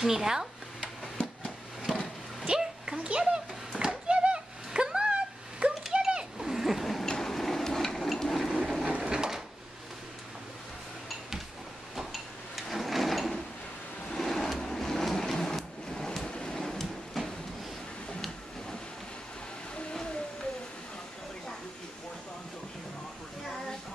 You need help? Dear, come get it. Come get it. Come on. Come get it.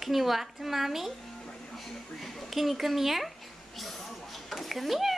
Can you walk to mommy? Can you come here? Come here.